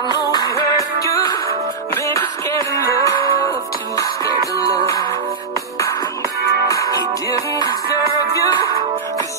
I know hurt you. Maybe scared love, too scared love. He didn't deserve you.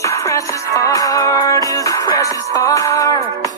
Your precious heart is a precious heart.